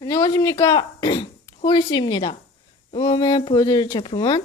안녕하십니까 호리스입니다. 이번에 보여드릴 제품은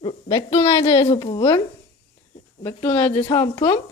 로- 맥도날드에서 뽑은 맥도날드 사은품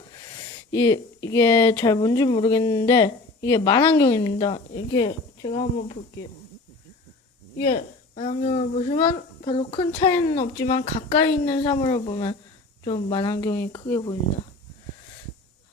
이, 이게 잘 뭔지 모르겠는데 이게 만안경입니다. 이게 제가 한번 볼게요. 이게 만안경을 보시면 별로 큰 차이는 없지만 가까이 있는 사물을 보면 좀 만안경이 크게 보입니다.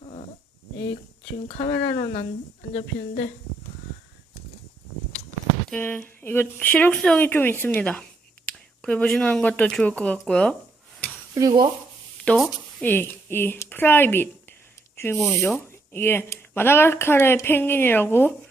어, 이, 지금 카메라로는 안, 안 잡히는데 네, 이거 실용성이 좀 있습니다. 구해보시는 것도 좋을 것 같고요. 그리고 또, 이, 이, 프라이빗 주인공이죠. 이게 마다가스카르의 펭귄이라고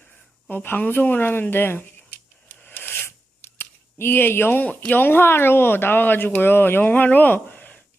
어, 방송을 하는데, 이게 영, 영화로 나와가지고요. 영화로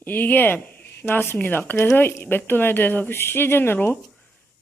이게 나왔습니다. 그래서 이 맥도날드에서 그 시즌으로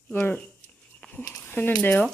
이걸 했는데요.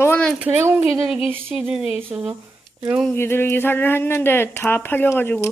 저번에 드래곤 기들기 시즌에 있어서 드래곤 기들기 살을 했는데 다 팔려가지고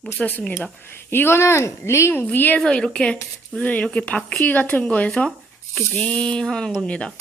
못 샀습니다. 이거는 링 위에서 이렇게 무슨 이렇게 바퀴 같은 거에서 이렇게 징 하는 겁니다.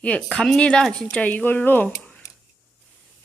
이게 갑니다. 진짜 이걸로.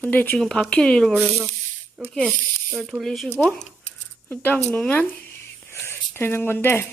근데 지금 바퀴를 잃어버려서 이렇게 돌리시고 딱 놓으면 되는 건데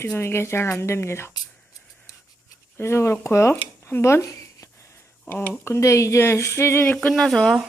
지금 이게 잘 안 됩니다. 그래서 그렇고요. 한번 어, 근데 이제 시즌이 끝나서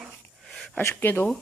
아쉽게도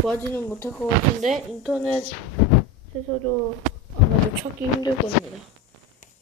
구하지는 못할 것 같은데 인터넷에서도 아마도 찾기 힘들 겁니다.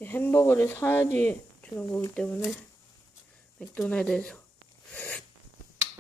이 햄버거를 사야지 주는 거기 때문에 맥도날드에서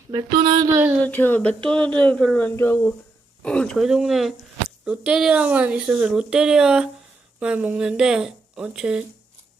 맥도날드에서 제가 맥도날드를 별로 안 좋아하고 저희 동네 롯데리아만 있어서 롯데리아만 먹는데 어, 제,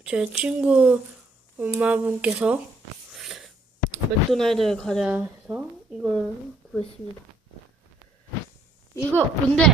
제 친구 엄마분께서 맥도날드에 가자 해서 이걸 구했습니다. 이거 근데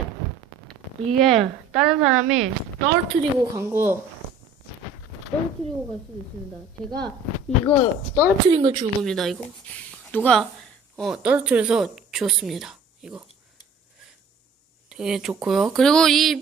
이게 다른 사람이 떨어뜨리고 간 거 떨어뜨리고 갈 수도 있습니다. 제가 이거 떨어뜨린 거 준 겁니다. 이거 누가 어 떨어뜨려서 주었습니다. 이거 되게 좋고요. 그리고 이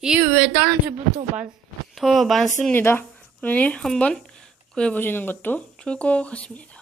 이 외에 다른 제품도 많, 더 많습니다. 그러니 한번 구해보시는 것도 좋을 것 같습니다.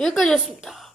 여기까지였습니다.